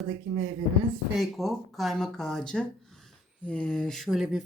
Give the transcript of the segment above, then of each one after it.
Buradaki meyvemiz Feyko kaymak ağacı. Ee, şöyle bir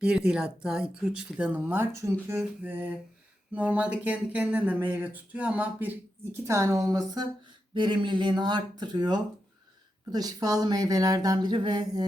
bir değil hatta 2-3 fidanım var. Çünkü e, normalde kendi kendine de meyve tutuyor ama bir iki tane olması verimliliğini arttırıyor. Bu da şifalı meyvelerden biri ve e,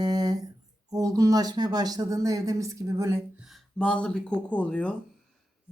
olgunlaşmaya başladığında evde mis gibi böyle ballı bir koku oluyor.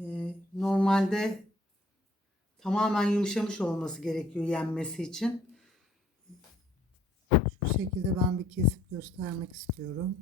E, normalde tamamen yumuşamış olması gerekiyor yenmesi için. Şekilde ben bir kesip göstermek istiyorum.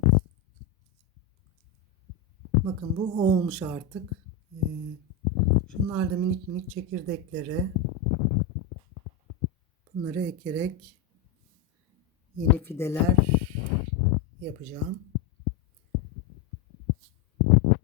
Bakın bu olmuş artık. Ee, şunlar da minik minik çekirdekleri. Bunları ekerek yeni fideler yapacağım.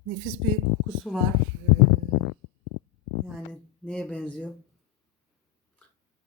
Nefis bir kokusu var. Ee, yani neye benziyor?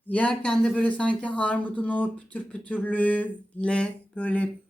Yerken de böyle sanki armudun o pütür pütürlüğüyle böyle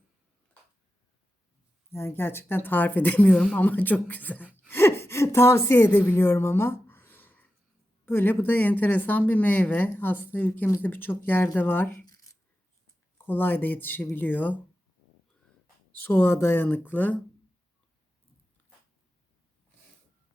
yani gerçekten tarif edemiyorum ama çok güzel. Tavsiye edebiliyorum ama. Böyle bu da enteresan bir meyve. Aslında ülkemizde birçok yerde var. Kolay da yetişebiliyor. Soğuğa dayanıklı.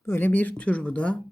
Böyle bir tür bu da.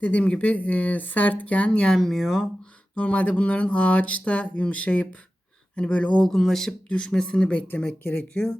Dediğim gibi e, sertken yenmiyor. Normalde bunların ağaçta yumuşayıp hani böyle olgunlaşıp düşmesini beklemek gerekiyor.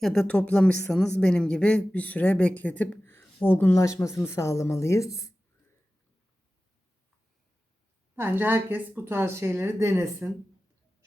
Ya da toplamışsanız benim gibi bir süre bekletip olgunlaşmasını sağlamalıyız. Bence herkes bu tarz şeyleri denesin.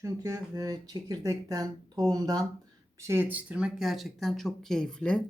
Çünkü e, çekirdekten, tohumdan bir şey yetiştirmek gerçekten çok keyifli.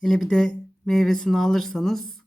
Hele bir de meyvesini alırsanız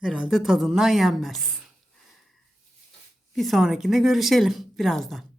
herhalde tadından yenmez. Bir sonrakinde görüşelim birazdan.